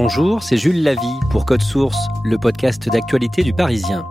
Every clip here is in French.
Bonjour, c'est Jules Lavie pour Code Source, le podcast d'actualité du Parisien.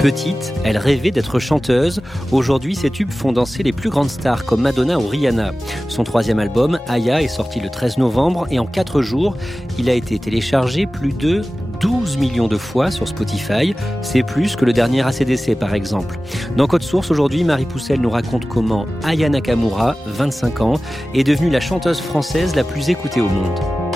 Petite, elle rêvait d'être chanteuse. Aujourd'hui, ses tubes font danser les plus grandes stars comme Madonna ou Rihanna. Son troisième album, Aya, est sorti le 13 novembre et en 4 jours, il a été téléchargé plus de 12 millions de fois sur Spotify. C'est plus que le dernier ACDC par exemple. Dans Code Source, aujourd'hui, Marie Poussel nous raconte comment Aya Nakamura, 25 ans, est devenue la chanteuse française la plus écoutée au monde.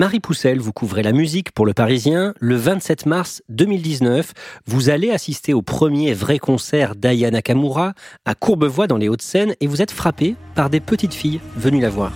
Marie Poussel, vous couvrez la musique pour Le Parisien. Le 27 mars 2019, vous allez assister au premier vrai concert d'Aya Nakamura à Courbevoie dans les Hauts-de-Seine et vous êtes frappé par des petites filles venues la voir.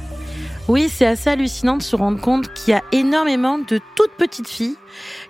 Oui, c'est assez hallucinant de se rendre compte qu'il y a énormément de toutes petites filles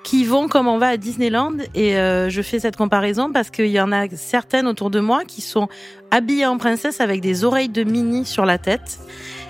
qui vont comme on va à Disneyland. Et euh, je fais cette comparaison parce qu'il y en a certaines autour de moi qui sont habillées en princesse avec des oreilles de mini sur la tête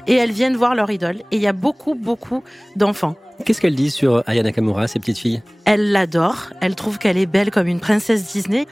et elles viennent voir leur idole. Et il y a beaucoup, beaucoup d'enfants. Qu'est-ce qu'elles disent sur Aya Nakamura, ces petites filles? Elles l'adorent. Elles trouvent qu'elle est belle comme une princesse Disney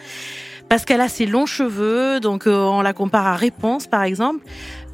parce qu'elle a ses longs cheveux, donc euh, on la compare à Réponse par exemple.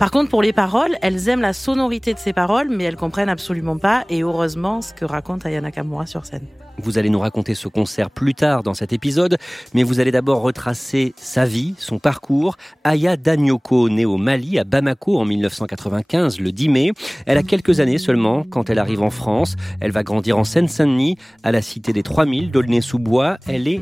Par contre, pour les paroles, elles aiment la sonorité de ses paroles, mais elles comprennent absolument pas, et heureusement, ce que raconte Aya Nakamura sur scène. Vous allez nous raconter ce concert plus tard dans cet épisode, mais vous allez d'abord retracer sa vie, son parcours. Aya Danyoko, née au Mali, à Bamako en 1995, le 10 mai. Elle a quelques années seulement quand elle arrive en France. Elle va grandir en Seine-Saint-Denis, à la cité des 3000, d'Aulnay-sous-Bois. Elle est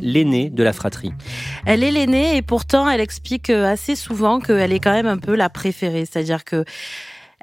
l'aînée de la fratrie. Elle est l'aînée et pourtant elle explique euh, assez souvent qu'elle est quand même un peu la préférée. C'est-à-dire que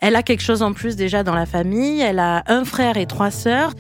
elle a quelque chose en plus déjà dans la famille. Elle a un frère et trois sœurs.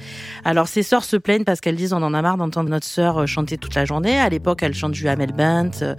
Alors ses sœurs se plaignent parce qu'elles disent on en a marre d'entendre notre sœur euh, chanter toute la journée. À l'époque, elle chante du Hamel Bent, euh,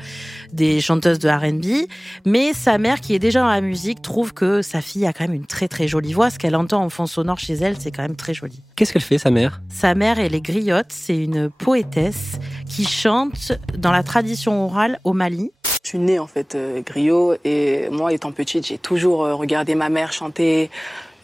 des chanteuses de R&B. Mais sa mère, qui est déjà dans la musique, trouve que sa fille a quand même une très très jolie voix. Ce qu'elle entend en fond sonore chez elle, c'est quand même très joli. Qu'est-ce qu'elle fait, sa mère? Sa mère, elle est griotte. C'est une poétesse qui chante dans la tradition orale au Mali. Je suis née en fait euh, griot et moi étant petite j'ai toujours euh, regardé ma mère chanter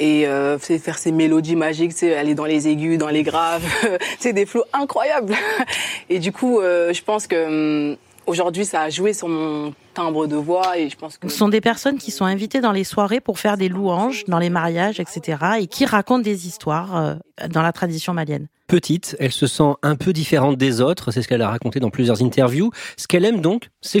et euh, faire ces mélodies magiques, tu aller dans les aigus, dans les graves, c'est des flots incroyables. Et du coup, euh, je pense que hum, aujourd'hui ça a joué sur mon timbre de voix et je pense que Ce sont des personnes qui sont invitées dans les soirées pour faire des louanges, dans les mariages, etc. et qui racontent des histoires euh, dans la tradition malienne. Petite, elle se sent un peu différente des autres, c'est ce qu'elle a raconté dans plusieurs interviews. Ce qu'elle aime donc, c'est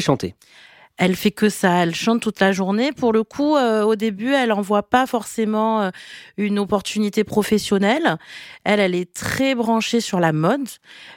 chanter. Elle fait que ça, elle chante toute la journée. Pour le coup, euh, au début, elle en voit pas forcément euh, une opportunité professionnelle. Elle, elle est très branchée sur la mode,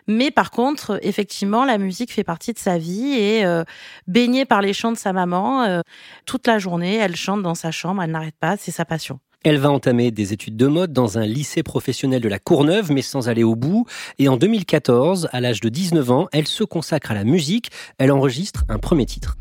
mais par contre, effectivement, la musique fait partie de sa vie et euh, baignée par les chants de sa maman, euh, toute la journée, elle chante dans sa chambre, elle n'arrête pas, c'est sa passion. Elle va entamer des études de mode dans un lycée professionnel de la Courneuve, mais sans aller au bout. Et en 2014, à l'âge de 19 ans, elle se consacre à la musique. Elle enregistre un premier titre.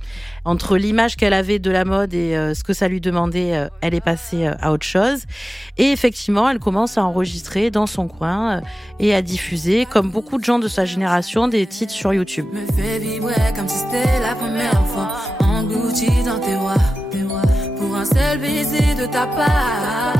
Entre l'image qu'elle avait de la mode et euh, ce que ça lui demandait, euh, elle est passée euh, à autre chose. Et effectivement, elle commence à enregistrer dans son coin et à diffuser, comme beaucoup de gens de sa génération, des titres sur YouTube. Me fait vibrer comme si c'était la première fois. Englouti dans tes voix. Un seul baiser de ta part.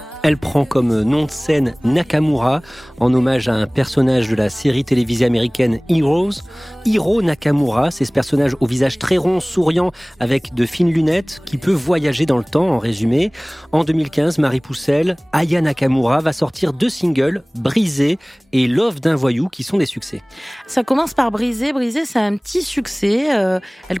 Elle prend comme nom de scène Nakamura, en hommage à un personnage de la série télévisée américaine Heroes. Hiro Nakamura, c'est ce personnage au visage très rond, souriant, avec de fines lunettes, qui peut voyager dans le temps, en résumé. En 2015, Marie Poussel, Aya Nakamura va sortir deux singles, Brisé et Love d'un voyou, qui sont des succès. Ça commence par Briser. Briser, c'est un petit succès. euh, elle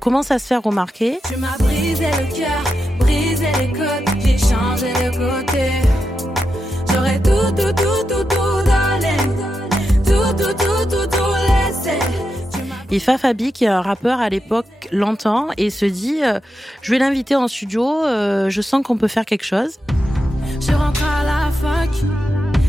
commence à se faire remarquer. Tu m'as brisé le cœur, brisé côte, j'ai changé de côté. J'aurais tout, tout, tout, tout, tout donné. Tout, tout, tout, tout, tout laissé. Ifa Fabi, qui est un rappeur à l'époque, l'entend et se dit euh, Je vais l'inviter en studio, euh, je sens qu'on peut faire quelque chose. Je rentre à la fac,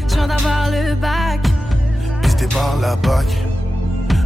je viens d'avoir le bac. Pisté par la bac,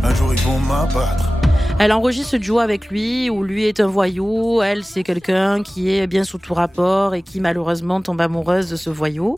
un jour ils vont m'abattre. Elle enregistre ce duo avec lui, où lui est un voyou, elle c'est quelqu'un qui est bien sous tout rapport et qui malheureusement tombe amoureuse de ce voyou.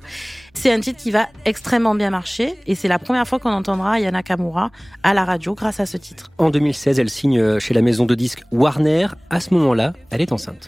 C'est un titre qui va extrêmement bien marcher et c'est la première fois qu'on entendra Yana Kamura à la radio grâce à ce titre. En 2016, elle signe chez la maison de disques Warner. À ce moment-là, elle est enceinte.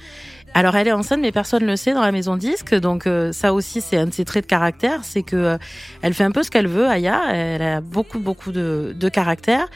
Alors elle est enceinte, mais personne ne le sait dans la maison disque. Donc euh, ça aussi, c'est un de ses traits de caractère, c'est que euh, elle fait un peu ce qu'elle veut. Aya, elle a beaucoup beaucoup de, de caractère,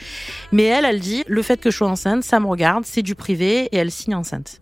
mais elle, elle dit le fait que je sois enceinte, ça me regarde, c'est du privé, et elle signe enceinte.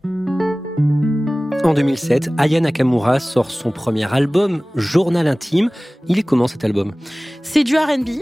En 2007, Aya Nakamura sort son premier album, Journal intime. Il est comment cet album? C'est du R&B.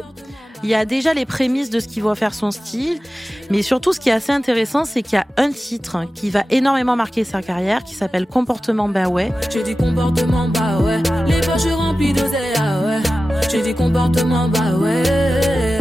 Il y a déjà les prémices de ce qu'il va faire son style, mais surtout ce qui est assez intéressant, c'est qu'il y a un titre qui va énormément marquer sa carrière, qui s'appelle Comportement bah ouais. Comportement, bah. Les poches remplies d'oseille, ah ouais. J'ai comportement, bah ouais.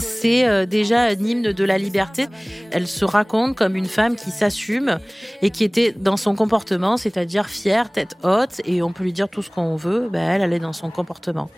C'est euh, déjà un hymne de la liberté. Elle se raconte comme une femme qui s'assume et qui était dans son comportement, c'est-à-dire fière, tête haute, et on peut lui dire tout ce qu'on veut. Ben, elle, elle est dans son comportement.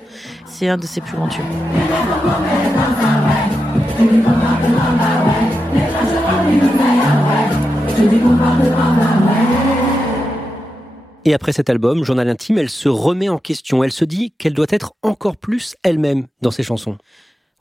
C'est un de ses plus grands tubes. Et après cet album, Journal intime, elle se remet en question. Elle se dit qu'elle doit être encore plus elle-même dans ses chansons.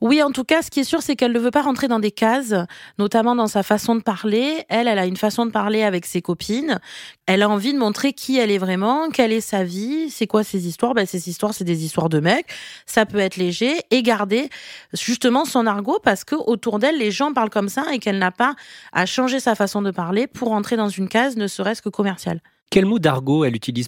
Oui, en tout cas, ce qui est sûr, c'est qu'elle ne veut pas rentrer dans des cases, notamment dans sa façon de parler. Elle, elle a une façon de parler avec ses copines. Elle a envie de montrer qui elle est vraiment, quelle est sa vie, c'est quoi ses histoires. Ben, ces histoires, c'est des histoires de mecs. Ça peut être léger et garder justement son argot parce que autour d'elle, les gens parlent comme ça et qu'elle n'a pas à changer sa façon de parler pour rentrer dans une case, ne serait-ce que commerciale. Quel mot d'argot elle utilise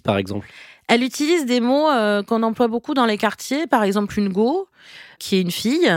par exemple? Elle utilise des mots euh, qu'on emploie beaucoup dans les quartiers, par exemple une go, qui est une fille,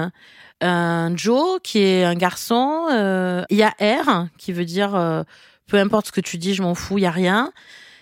un Joe, qui est un garçon, euh, il y a R, qui veut dire euh, peu importe ce que tu dis, je m'en fous, il y a rien.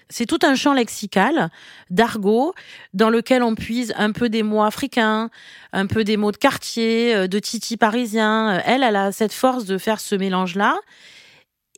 C'est tout un champ lexical d'argot dans lequel on puise un peu des mots africains, un peu des mots de quartier, euh, de titi parisien. Elle, elle a cette force de faire ce mélange-là.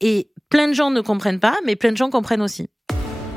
Et plein de gens ne comprennent pas, mais plein de gens comprennent aussi.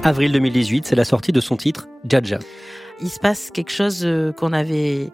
Avril 2018, c'est la sortie de son titre, Jaja. Il se passe quelque chose qu'on avait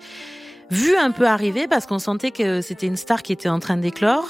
vu un peu arriver parce qu'on sentait que c'était une star qui était en train d'éclore.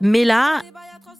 Mais là,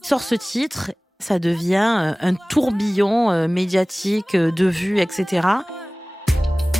sort ce titre, ça devient euh, un tourbillon euh, médiatique euh, de vues, etc.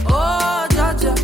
Oh, dja dja.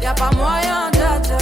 Y'a pas moyen, dja dja.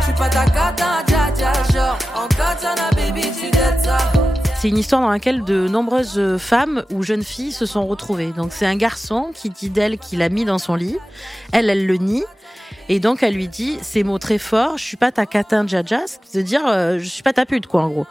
J'suis pas ta cata, dja dja. Genre, en katana, baby, tu dettes ça. C'est une histoire dans laquelle de nombreuses femmes ou jeunes filles se sont retrouvées. Donc c'est un garçon qui dit d'elle qu'il a mis dans son lit. Elle, elle le nie. Et donc elle lui dit ces mots très forts, je suis pas ta catin jaja, c'est-à-dire euh, je suis pas ta pute quoi en gros.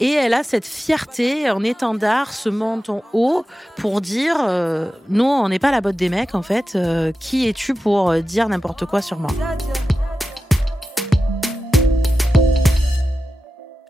Et elle a cette fierté en étendard, ce menton haut pour dire euh, non, on n'est pas la botte des mecs en fait. Euh, qui es-tu pour euh, dire n'importe quoi sur moi?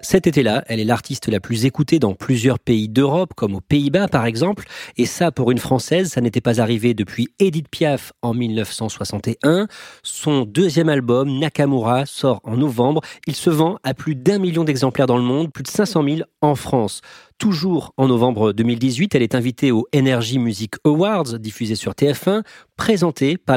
Cet été-là, elle est l'artiste la plus écoutée dans plusieurs pays d'Europe, comme aux Pays-Bas par exemple. Et ça, pour une Française, ça n'était pas arrivé depuis Edith Piaf en 1961. Son deuxième album, Nakamura, sort en novembre. Il se vend à plus d'un million d'exemplaires dans le monde, plus de 500 000 en France. Toujours en novembre 2018, elle est invitée au Energy Music Awards, diffusé sur TF1, présenté par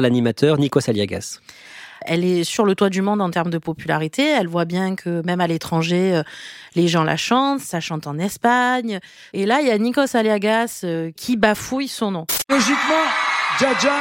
l'animateur Nikos Aliagas. Elle est sur le toit du monde en termes de popularité. Elle voit bien que même à l'étranger, euh, les gens la chantent. Ça chante en Espagne. Et là, il y a Nikos Aliagas euh, qui bafouille son nom. Logiquement, Jaja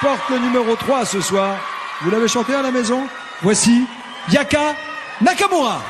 porte le numéro 3 ce soir. Vous l'avez chanté à la maison? Voici Yaka Nakamura.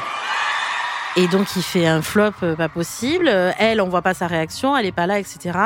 Et donc, il fait un flop euh, pas possible. Elle, on voit pas sa réaction, elle est pas là, etc.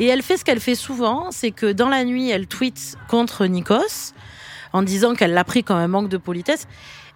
Et elle fait ce qu'elle fait souvent, c'est que dans la nuit, elle tweet contre Nikos en disant qu'elle l'a pris comme un manque de politesse.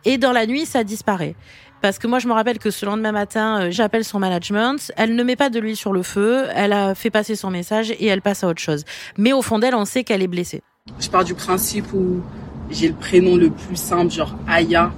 Et dans la nuit, ça disparaît. Parce que moi, je me rappelle que ce lendemain matin, euh, j'appelle son management. Elle ne met pas de l'huile sur le feu. Elle a fait passer son message et elle passe à autre chose. Mais au fond d'elle, on sait qu'elle est blessée. Je pars du principe où j'ai le prénom le plus simple, genre Aya,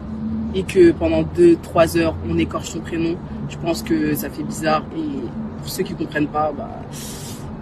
et que pendant 2-3 heures, on écorche son prénom. Je pense que ça fait bizarre. Et pour ceux qui comprennent pas, bah,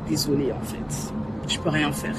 désolé en fait. Je peux rien faire.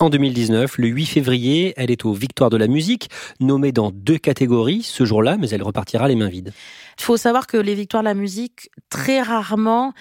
En 2019, le 8 février, elle est aux Victoires de la musique, nommée dans deux catégories ce jour-là, mais elle repartira les mains vides. Il faut savoir que les victoires de la musique, très rarement,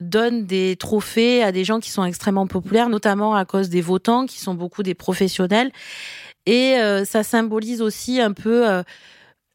donne des trophées à des gens qui sont extrêmement populaires, notamment à cause des votants, qui sont beaucoup des professionnels. Et euh, ça symbolise aussi un peu euh,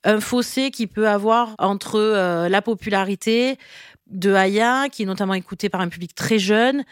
un fossé qui peut avoir entre euh, la popularité de Aya, qui est notamment écoutée par un public très jeune,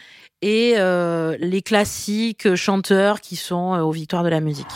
et euh, les classiques chanteurs qui sont euh, aux victoires de la musique.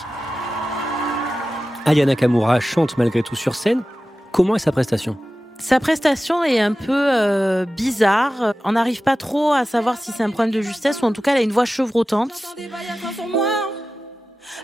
Aya Nakamura chante malgré tout sur scène. Comment est sa prestation? Sa prestation est un peu euh, bizarre. On n'arrive pas trop à savoir si c'est un problème de justesse ou en tout cas elle a une voix chevrotante. Des paillasses sur moi.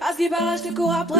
À ce qui paraît, je te cours après.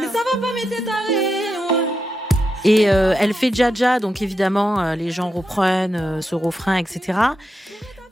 Mais ça va pas, mais. Et euh, elle fait Jaja, donc évidemment euh, les gens reprennent euh, ce refrain, etc.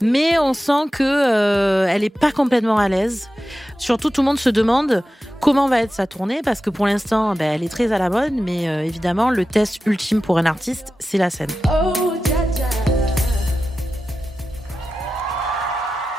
Mais on sent que elle est pas complètement à l'aise. Surtout, tout le monde se demande comment va être sa tournée parce que pour l'instant, ben, elle est très à la mode, mais évidemment, le test ultime pour un artiste, c'est la scène. Oh,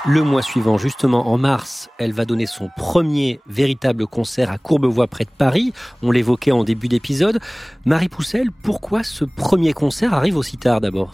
Le mois suivant, justement en mars, elle va donner son premier véritable concert à Courbevoie près de Paris. On l'évoquait en début d'épisode. Marie Poussel, pourquoi ce premier concert arrive aussi tard d'abord?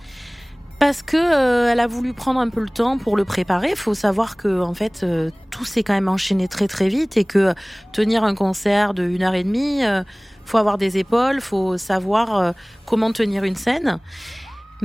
Parce que euh, elle a voulu prendre un peu le temps pour le préparer. Il faut savoir que en fait euh, tout s'est quand même enchaîné très très vite et que tenir un concert de une heure et demie, euh, faut avoir des épaules, faut savoir comment tenir une scène.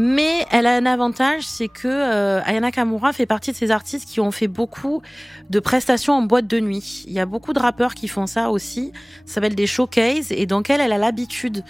Mais elle a un avantage, c'est que euh, Ayana Kamura fait partie de ces artistes qui ont fait beaucoup de prestations en boîte de nuit. Il y a beaucoup de rappeurs qui font ça aussi. Ça s'appelle des showcases et donc elle, elle a l'habitude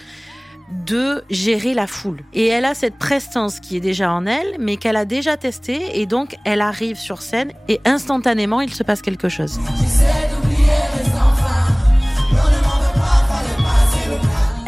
de gérer la foule. Et elle a cette prestance qui est déjà en elle, mais qu'elle a déjà testée, et donc elle arrive sur scène, et instantanément, il se passe quelque chose.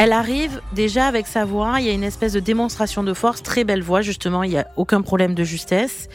Elle arrive déjà avec sa voix, il y a une espèce de démonstration de force, très belle voix, justement, il n'y a aucun problème de justesse.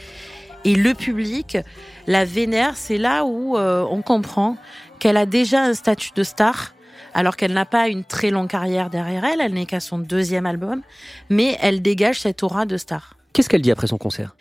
Et le public la vénère, c'est là où euh, on comprend qu'elle a déjà un statut de star, alors qu'elle n'a pas une très longue carrière derrière elle, elle n'est qu'à son deuxième album, mais elle dégage cette aura de star. Qu'est-ce qu'elle dit après son concert?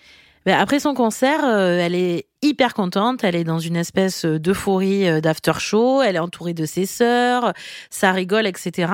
Après son concert, euh, elle est hyper contente. Elle est dans une espèce d'euphorie euh, d'after show. Elle est entourée de ses sœurs. Ça rigole, etc.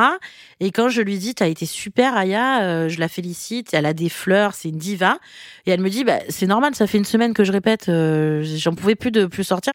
Et quand je lui dis, t'as été super, Aya, euh, je la félicite. Elle a des fleurs, c'est une diva. Et elle me dit, bah, c'est normal, ça fait une semaine que je répète, euh, j'en pouvais plus de plus sortir.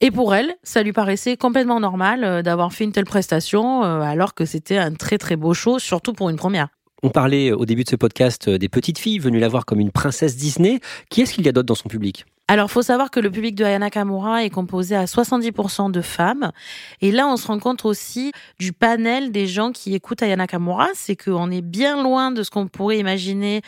Et pour elle, ça lui paraissait complètement normal euh, d'avoir fait une telle prestation, euh, alors que c'était un très très beau show, surtout pour une première. On parlait au début de ce podcast des petites filles venues la voir comme une princesse Disney. Qui est-ce qu'il y a d'autre dans son public? Alors, faut savoir que le public de Ayana Kamura est composé à 70% de femmes. Et là, on se rend compte aussi du panel des gens qui écoutent Ayana Kamura. C'est qu'on est bien loin de ce qu'on pourrait imaginer.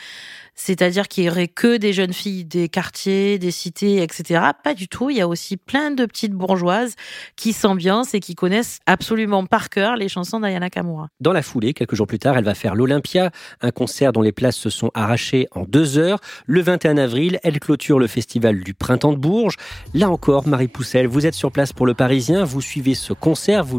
C'est-à-dire qu'il y aurait que des jeunes filles des quartiers, des cités, etc. Pas du tout. Il y a aussi plein de petites bourgeoises qui s'ambiancent et qui connaissent absolument par cœur les chansons d'Ayana Kamura. Dans la foulée, quelques jours plus tard, elle va faire l'Olympia, un concert dont les places se sont arrachées en deux heures. Le 21 avril, elle clôture le festival du Printemps de Bourges. Là encore, Marie Poussel, vous êtes sur place pour le Parisien, vous suivez ce concert, vous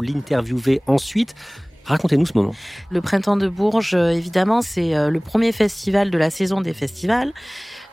l'interviewez ensuite. Racontez-nous ce moment. Le Printemps de Bourges, euh, évidemment, c'est euh, le premier festival de la saison des festivals.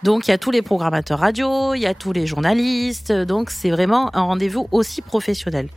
Donc il y a tous les programmateurs radio, il y a tous les journalistes, donc c'est vraiment un rendez-vous aussi professionnel.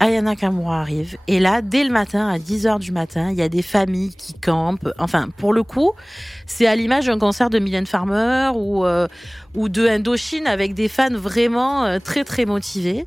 Ayana Kamura arrive et là, dès le matin, à 10h du matin, il y a des familles qui campent. Enfin, pour le coup, c'est à l'image d'un concert de Mylène Farmer ou, euh, ou de Indochine avec des fans vraiment très très motivés.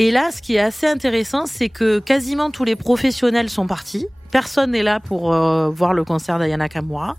Et là, ce qui est assez intéressant, c'est que quasiment tous les professionnels sont partis. Personne n'est là pour euh, voir le concert d'Ayana Kamura.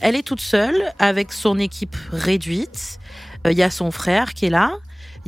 Elle est toute seule avec son équipe réduite. Euh, Il y a son frère qui est là.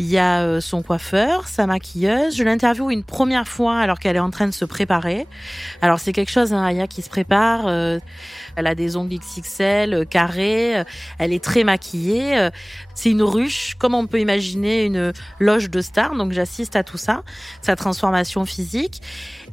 Il y a euh, son coiffeur, sa maquilleuse. Je l'interviewe une première fois alors qu'elle est en train de se préparer. Alors c'est quelque chose, hein, Aya qui se prépare. euh, elle a des ongles XXL, euh, carrés. Elle est très maquillée. C'est une ruche, comme on peut imaginer une loge de stars. Donc j'assiste à tout ça, sa transformation physique.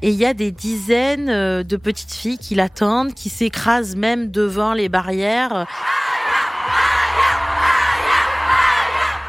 Et il y a des dizaines de petites filles qui l'attendent, qui s'écrasent même devant les barrières.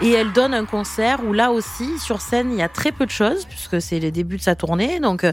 Et elle donne un concert où là aussi, sur scène, il y a très peu de choses, puisque c'est les débuts de sa tournée. Donc, euh,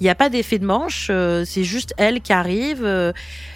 il n'y a pas d'effet de manche. euh, c'est juste elle qui arrive. euh,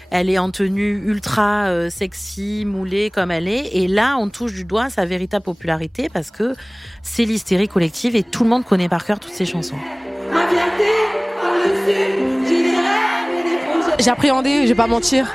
elle est en tenue ultra sexy, moulée comme elle est. Et là, on touche du doigt sa véritable popularité parce que c'est l'hystérie collective et tout le monde connaît par cœur toutes ses chansons. J'appréhendais, je vais pas mentir,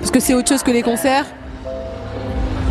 parce que c'est autre chose que les concerts.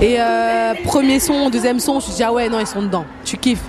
Et euh, premier son, deuxième son, je me dis ah ouais non ils sont dedans, tu kiffes.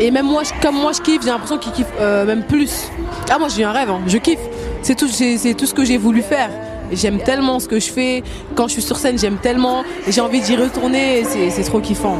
Et même moi, comme moi je kiffe, j'ai l'impression qu'ils kiffent euh, même plus. Ah moi j'ai un rêve, hein, je kiffe. C'est tout, c'est tout ce que j'ai voulu faire. J'aime tellement ce que je fais. Quand je suis sur scène, j'aime tellement. J'ai envie d'y retourner. et C'est c'est trop kiffant.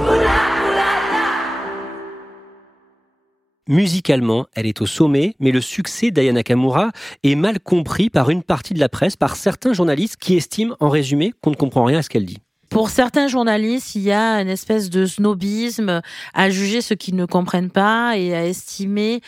Musicalement, elle est au sommet, mais le succès d'Aya Nakamura est mal compris par une partie de la presse, par certains journalistes qui estiment, en résumé, qu'on ne comprend rien à ce qu'elle dit. Pour certains journalistes, il y a une espèce de snobisme à juger ceux qui ne comprennent pas et à estimer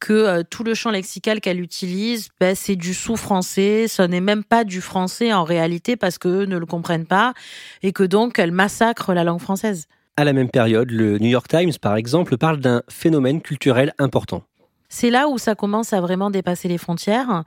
que euh, tout le champ lexical qu'elle utilise, ben, c'est du sous-français, ce n'est même pas du français en réalité parce qu'eux ne le comprennent pas et que donc elle massacre la langue française. À la même période, le New York Times, par exemple, parle d'un phénomène culturel important. C'est là où ça commence à vraiment dépasser les frontières.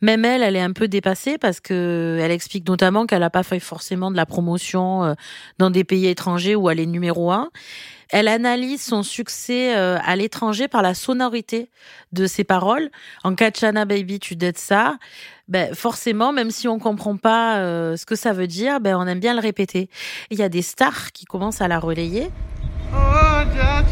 Même elle, elle est un peu dépassée parce que elle explique notamment qu'elle n'a pas fait forcément de la promotion euh, dans des pays étrangers où elle est numéro un. Elle analyse son succès euh, à l'étranger par la sonorité de ses paroles. En Kachana Baby, tu dettes ça. Ben, forcément, même si on comprend pas euh, ce que ça veut dire, ben, on aime bien le répéter. Il y a des stars qui commencent à la relayer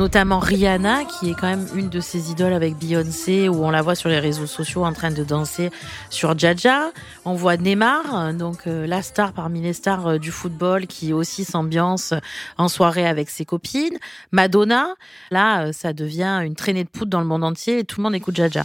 notamment Rihanna, qui est quand même une de ses idoles avec Beyoncé, où on la voit sur les réseaux sociaux en train de danser sur Jaja. On voit Neymar, donc euh, la star parmi les stars euh, du football, qui aussi s'ambiance en soirée avec ses copines. Madonna, là, euh, ça devient une traînée de poudre dans le monde entier et tout le monde écoute Jaja.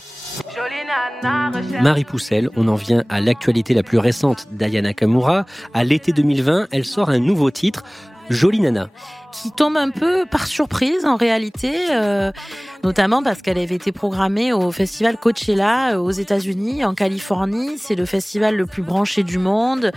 Marie Poussel, on en vient à l'actualité la plus récente d'Aya Nakamura. À l'été 2020, elle sort un nouveau titre, Jolie Nana. qui tombe un peu par surprise en réalité, euh, notamment parce qu'elle avait été programmée au festival Coachella euh, aux États-Unis, en Californie. C'est le festival le plus branché du monde.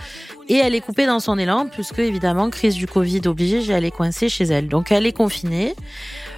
Et elle est coupée dans son élan, puisque évidemment, crise du Covid oblige, elle est coincée chez elle. Donc elle est confinée.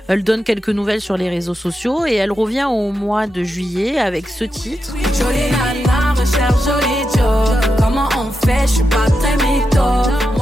Elle donne quelques nouvelles sur les réseaux sociaux et elle revient au mois de juillet avec ce titre. Jolie nana, recherche joli Joe. Comment on fait, je suis pas très mytho.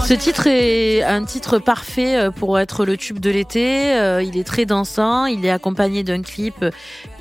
Ce titre est un titre parfait euh, pour être le tube de l'été. Euh, Il est très dansant. Il est accompagné d'un clip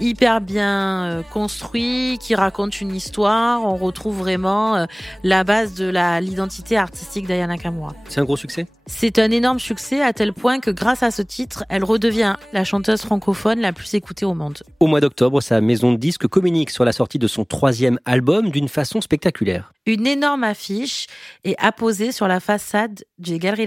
hyper bien euh, construit qui raconte une histoire. On retrouve vraiment la base de l'identité artistique d'Ayana Nakamura. C'est un gros succès? C'est un énorme succès à tel point que grâce à ce titre, elle redevient la chanteuse francophone la plus écoutée au monde. Au mois d'octobre, sa maison de disques communique sur la sortie de son troisième album d'une façon spectaculaire. Une énorme affiche est apposée sur la façade des Galeries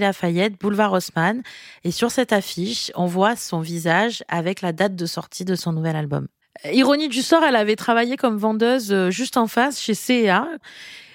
Lafayette, boulevard Haussmann. Et sur cette affiche, on voit son visage avec la date de sortie de son nouvel album. Ironie du sort, elle avait travaillé comme vendeuse euh, juste en face chez CEA,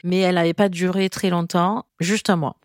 mais elle n'avait pas duré très longtemps, juste un mois.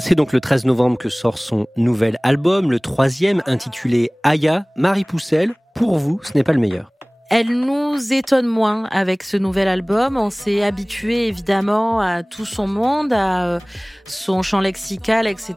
C'est donc le 13 novembre que sort son nouvel album, le troisième intitulé Aya. Marie Poussel, pour vous, ce n'est pas le meilleur. Elle nous étonne moins avec ce nouvel album. On s'est habitué évidemment à tout son monde, à euh, son champ lexical, etc.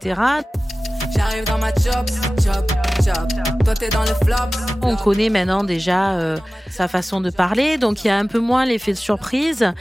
J'arrive dans ma job, job, job. Toi t'es dans le flop. On connaît maintenant déjà euh, sa façon de parler, donc il y a un peu moins l'effet de surprise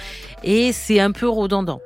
et c'est un peu redondant.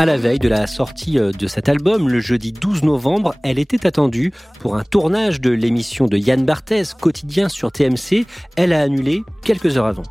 À la veille de la sortie euh, de cet album, le jeudi 12 novembre, elle était attendue pour un tournage de l'émission de Yann Barthès, quotidien sur TMC. Elle a annulé quelques heures avant.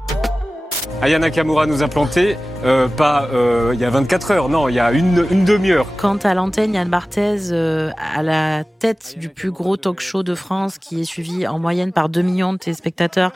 Aya Nakamura nous a planté, euh, pas euh, il y a 24 heures, non, il y a une, une demi-heure. Quant à l'antenne, Yann Barthès, euh, à la tête du plus gros talk show de France, qui est suivi en moyenne par 2 millions de téléspectateurs,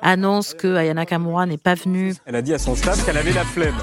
annonce que Ayana Nakamura n'est pas venue. Elle a dit à son staff qu'elle avait la flemme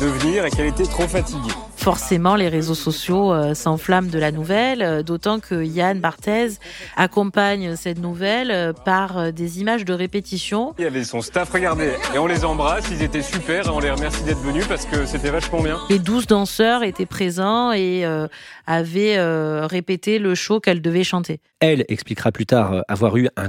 de venir et qu'elle était trop fatiguée. Forcément, les réseaux sociaux euh, s'enflamment de la nouvelle, euh, d'autant que Yann Barthès accompagne cette nouvelle euh, par des images de répétition. Il y avait son staff, regardez, et on les embrasse, ils étaient super, et on les remercie d'être venus parce que c'était vachement bien. Les douze danseurs étaient présents et euh, avaient euh, répété le show qu'elle devait chanter. Elle expliquera plus tard avoir eu un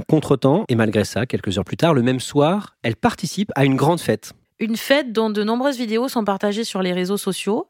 contretemps et malgré ça, quelques heures plus tard, le même soir, elle participe à une grande fête. Une fête dont de nombreuses vidéos sont partagées sur les réseaux sociaux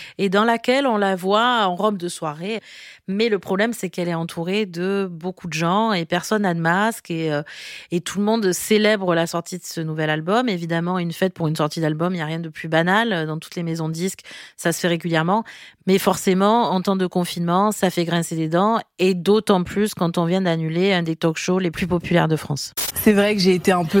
et dans laquelle on la voit en robe de soirée. Mais le problème, c'est qu'elle est entourée de beaucoup de gens et personne n'a de masque et, euh, et tout le monde célèbre la sortie de ce nouvel album. Évidemment, une fête pour une sortie d'album, il n'y a rien de plus banal. Dans toutes les maisons de disques, ça se fait régulièrement. Mais forcément, en temps de confinement, ça fait grincer des dents et d'autant plus quand on vient d'annuler un des talk shows les plus populaires de France. C'est vrai que j'ai été un peu,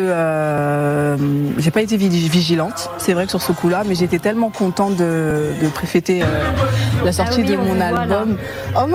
euh, j'ai pas été vigilante, c'est vrai que sur ce coup-là, mais j'étais tellement contente de, de préfêter euh, la sortie Ah oui, de on mon album. Oh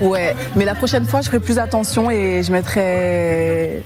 Ouais, mais la prochaine fois, je ferai plus attention et je mettrai.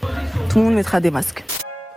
Tout le monde mettra des masques.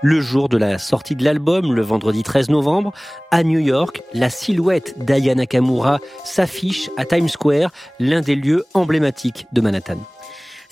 Le jour de la sortie de l'album, le vendredi 13 novembre, à New York, la silhouette d'Aya Nakamura s'affiche à Times Square, l'un des lieux emblématiques de Manhattan.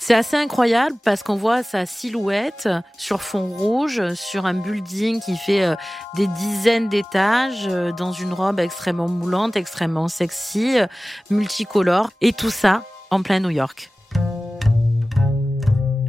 C'est assez incroyable parce qu'on voit sa silhouette sur fond rouge, sur un building qui fait euh, des dizaines d'étages, euh, dans une robe extrêmement moulante, extrêmement sexy, euh, multicolore, et tout ça en plein New York.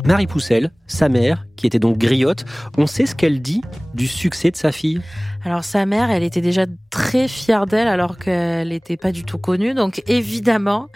Marie Poussel, sa mère, qui était donc griotte, on sait ce qu'elle dit du succès de sa fille. Alors sa mère, elle était déjà très fière d'elle alors qu'elle n'était pas du tout connue. Donc évidemment,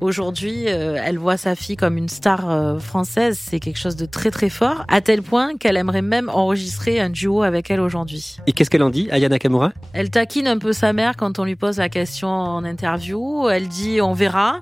aujourd'hui, euh, elle voit sa fille comme une star euh, française. C'est quelque chose de très très fort, à tel point qu'elle aimerait même enregistrer un duo avec elle aujourd'hui. Et qu'est-ce qu'elle en dit, Aya Nakamura? Elle taquine un peu sa mère quand on lui pose la question en interview. Elle dit on verra.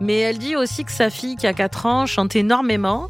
Mais elle dit aussi que sa fille, qui a 4 ans, chante énormément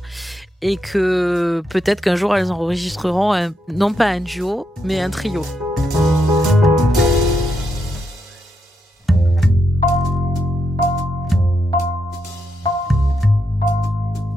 et que peut-être qu'un jour elles enregistreront non pas un duo, mais un trio.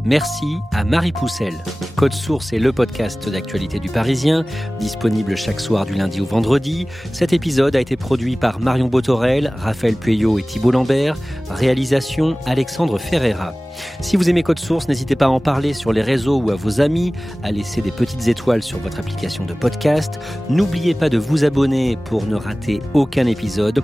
Merci à Marie Poussel. Code Source est le podcast d'actualité du Parisien, disponible chaque soir du lundi au vendredi. Cet épisode a été produit par Marion Botorel, Raphaël Pueyo et Thibault Lambert. Réalisation Alexandre Ferreira. Si vous aimez Code Source, n'hésitez pas à en parler sur les réseaux ou à vos amis, à laisser des petites étoiles sur votre application de podcast. N'oubliez pas de vous abonner pour ne rater aucun épisode.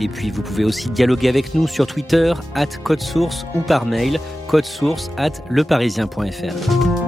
Et puis vous pouvez aussi dialoguer avec nous sur Twitter, at Code Source ou par mail, codesource at leparisien.fr.